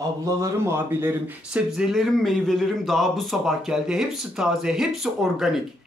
Ablalarım, abilerim, sebzelerim, meyvelerim daha bu sabah geldi. Hepsi taze, hepsi organik.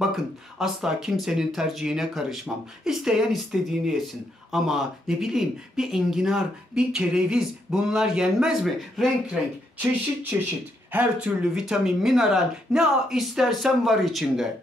Bakın asla kimsenin tercihine karışmam. İsteyen istediğini yesin. Ama ne bileyim bir enginar, bir kereviz bunlar yenmez mi? Renk renk, çeşit çeşit. Her türlü vitamin, mineral ne istersen var içinde.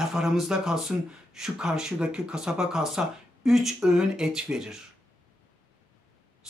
Laf aramızda kalsın şu karşıdaki kasaba kalsa üç öğün et verir.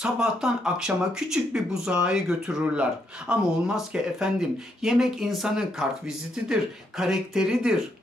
Sabahtan akşama küçük bir buzağı götürürler. Ama olmaz ki efendim. Yemek insanın kart vizitidir, karakteridir.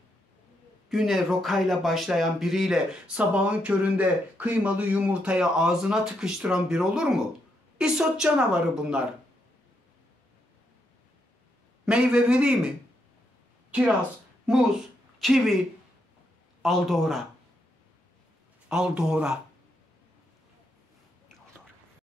Güne rokayla başlayan biriyle sabahın köründe kıymalı yumurtaya ağzına tıkıştıran bir olur mu? İsot canavarı bunlar. Meyve vereyim mi? Kiraz, muz, kivi. Al doğra. Al doğra.